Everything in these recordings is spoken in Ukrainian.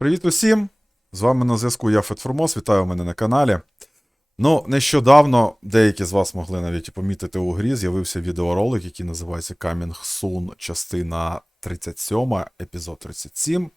Привіт усім! З вами на зв'язку я Фетформос, вітаю мене на каналі. Ну, нещодавно деякі з вас могли навіть помітити у грі, з'явився відеоролик, який називається Coming Soon, частина 37, епізод 37,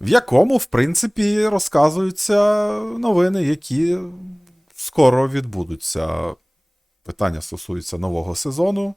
в якому, в принципі, розказуються новини, які скоро відбудуться. Питання стосуються нового сезону.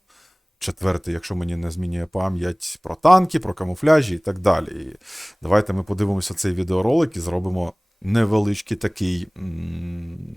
Четвертий, якщо мені не змінює пам'ять, про танки, про камуфляжі і так далі. І давайте ми подивимося цей відеоролик і зробимо невеличкий такий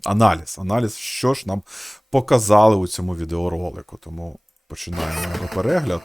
аналіз. Аналіз, що ж нам показали у цьому відеоролику. Тому починаємо його перегляд.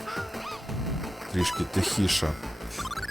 Трішки тихіше.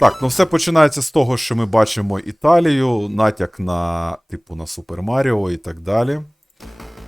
Так, ну все починається з того, що ми бачимо Італію, натяк на типу на Супер Маріо і так далі.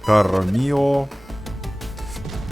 Караміо.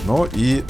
Ну і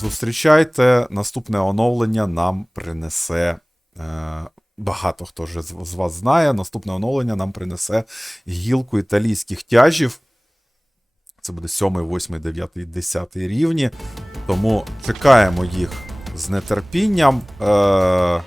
зустрічайте, наступне оновлення нам принесе. Е, багато хто вже з, вас знає. Наступне оновлення нам принесе гілку італійських тяжів. Це буде 7, 8, 9, 10 рівні. Тому чекаємо їх з нетерпінням. Е,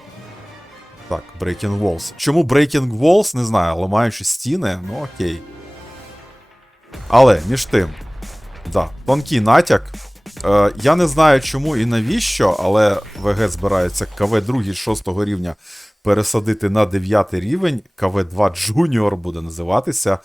так, Breaking Walls. Чому Breaking Walls? Не знаю, ламаючи стіни, ну окей. Але між тим, да, тонкий натяк. Е, я не знаю чому і навіщо, але ВГ збирається КВ 2 6 рівня пересадити на 9 рівень. КВ-2 Junior буде називатися.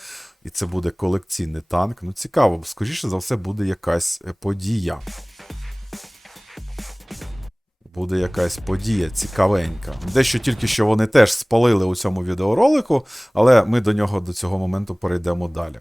І це буде колекційний танк. Ну, цікаво, скоріше за все, буде якась е, подія. Буде якась подія цікавенька. Дещо тільки що вони теж спалили у цьому відеоролику, але ми до нього до цього моменту перейдемо далі.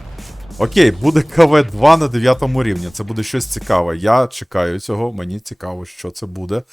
Окей, буде КВ-2 на 9 рівні. Це буде щось цікаве. Я чекаю цього, мені цікаво, що це буде.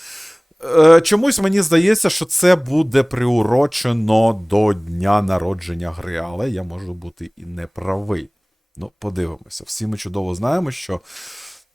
Е, чомусь мені здається, що це буде приурочено до дня народження гри, але я можу бути і не правий. Ну, подивимося. Всі ми чудово знаємо, що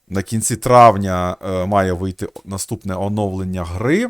на кінці травня е, має вийти наступне оновлення гри.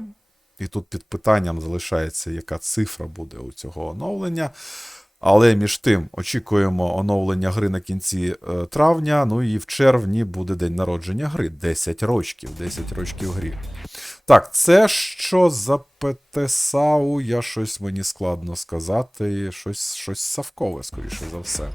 І тут під питанням залишається, яка цифра буде у цього оновлення. Але між тим очікуємо оновлення гри на кінці е, травня. Ну і в червні буде день народження гри. 10 рочків. 10 рочків грі. Так, це що за ПТСАУ? Я щось мені складно сказати. Щось, щось савкове, скоріше за все.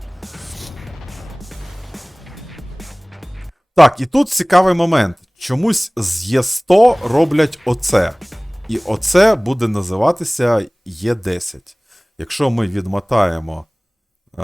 Так, і тут цікавий момент. Чомусь з Є100 роблять оце. І оце буде називатися Є10. Якщо ми відмотаємо е,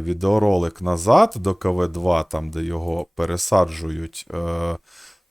відеоролик назад до КВ2, там, де його пересаджують е,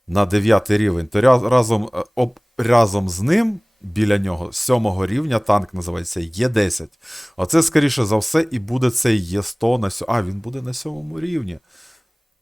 на 9 рівень, то разом, е, об, разом з ним, біля нього, 7 рівня, танк називається Є10. Оце, скоріше за все, і буде цей Є100 на сьо... А, він буде на 7 рівні.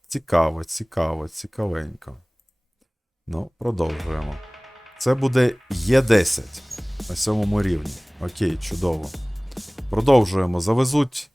Цікаво, цікаво, цікавенько. Ну, продовжуємо. Це буде Є10 на 7 рівні. Окей, чудово. Продовжуємо. Завезуть.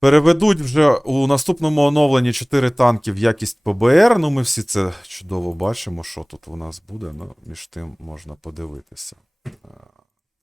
Переведуть вже у наступному оновленні 4 танки в якість ПБР. Ну, ми всі це чудово бачимо, що тут у нас буде. Ну, між тим можна подивитися. Е,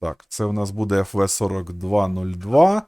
Так, це у нас буде FV4202.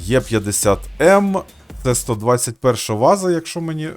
Є50М. Це 121 ваза, якщо мені е,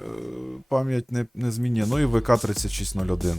пам'ять не, не змінює. Ну і ВК3601.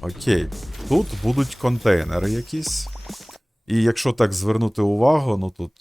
Окей. Тут будуть контейнери якісь. І якщо так звернути увагу, ну тут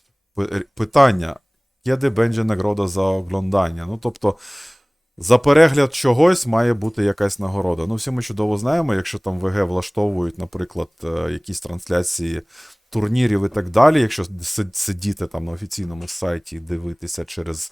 питання: Kiedy będzie нагорода за оглядання? Ну, тобто, за перегляд чогось має бути якась нагорода. Ну, всі ми чудово знаємо, якщо там ВГ влаштовують, наприклад, е, якісь трансляції турнірів і так далі, якщо сидіти там на офіційному сайті і дивитися через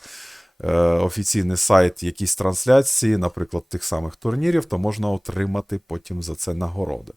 е, офіційний сайт якісь трансляції, наприклад, тих самих турнірів, то можна отримати потім за це нагороди.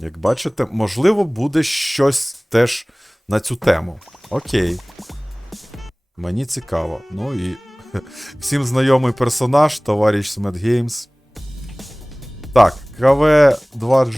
Як бачите, можливо, буде щось теж на цю тему. Окей. Мені цікаво. Ну і всім знайомий персонаж, товариш Смет Геймс. Так, КВ2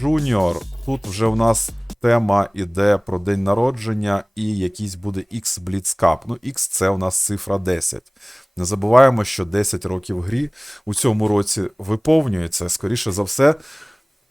Junior. Тут вже в нас тема іде про день народження і якийсь буде X Blitz Cup. Ну, X це у нас цифра 10. Не забуваємо, що 10 років грі у цьому році виповнюється. Скоріше за все,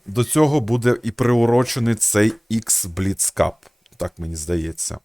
до цього буде і приурочений цей X Blitz Cup. Так мені здається.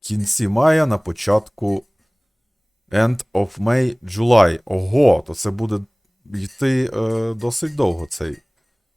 В кінці мая на початку End of May, July. Ого, то це буде йти е, досить довго цей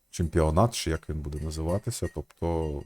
чемпіонат, чи як він буде називатися. Тобто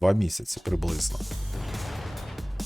два місяці приблизно.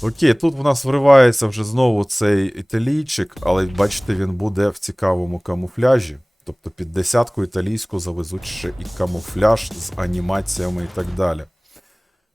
Окей, тут в нас вривається вже знову цей італійчик, але бачите, він буде в цікавому камуфляжі. Тобто під десятку італійську завезуть ще і камуфляж з анімаціями і так далі.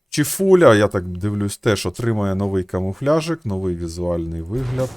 Чіфуля, я так дивлюсь, теж отримає новий камуфляжик, новий візуальний вигляд.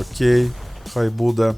Окей, хай буде.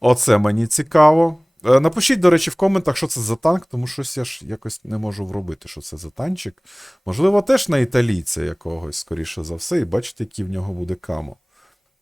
Оце мені цікаво. Е, Напишіть, до речі, в коментах, що це за танк, тому щось я ж якось не можу вробити, що це за танчик. Можливо, теж на італійця якогось, скоріше за все, і бачите, який в нього буде камо.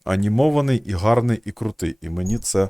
Анімований і гарний, і крутий. І мені це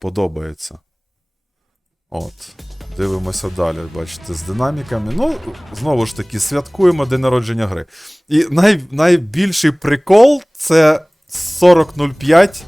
подобається. От. Дивимося далі, бачите, з динаміками. Ну, знову ж таки, святкуємо день народження гри. І най, найбільший прикол це 4005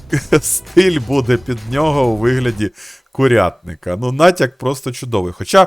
стиль буде під нього у вигляді курятника. Ну, натяк просто чудовий. Хоча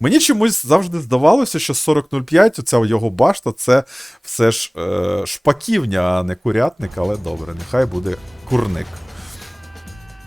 мені чомусь завжди здавалося, що 4005, оця його башта, це все ж е, шпаківня, а не курятник, але добре, нехай буде курник.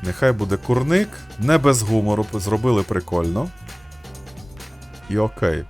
Нехай буде курник, не без гумору, зробили прикольно. І окей.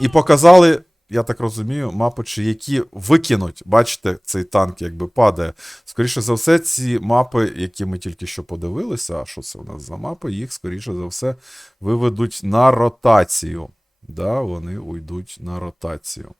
І показали, я так розумію, мапочі, які викинуть. Бачите, цей танк якби падає. Скоріше за все, ці мапи, які ми тільки що подивилися, а що це у нас за мапи, їх, скоріше за все, виведуть на ротацію. Да, вони уйдуть на ротацію.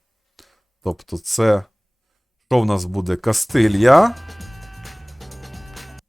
Тобто, це. Що в нас буде? Кастилья.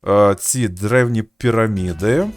Е, ці древні піраміди.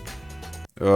Е,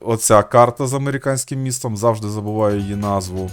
оця карта з американським містом, завжди забуваю її назву.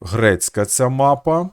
Грецька ця мапа.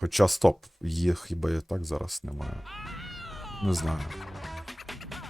Хоча стоп, їх хіба і так зараз немає. Не знаю.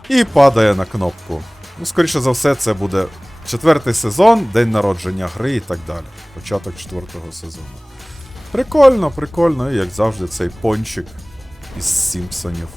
І падає на кнопку. Ну, скоріше за все, це буде четвертий сезон, день народження гри і так далі. Початок четвертого сезону. Прикольно, прикольно, і як завжди, цей пончик із Сімпсонів.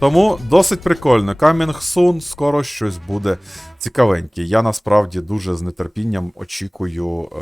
Тому досить прикольно. Coming soon, скоро щось буде цікавеньке. Я насправді дуже з нетерпінням очікую е,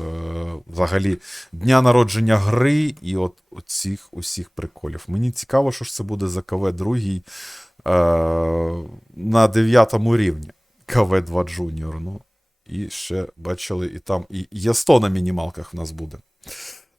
взагалі дня народження гри і от оцих усіх приколів. Мені цікаво, що ж це буде за КВ другий е, на 9 рівні. КВ 2 Junior. Ну, і ще бачили, і там і є 100 на мінімалках в нас буде.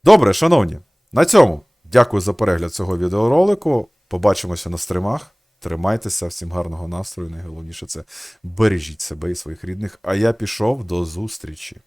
Добре, шановні, на цьому дякую за перегляд цього відеоролику. Побачимося на стримах. Тримайтеся, всім гарного настрою. Найголовніше це бережіть себе і своїх рідних. А я пішов до зустрічі.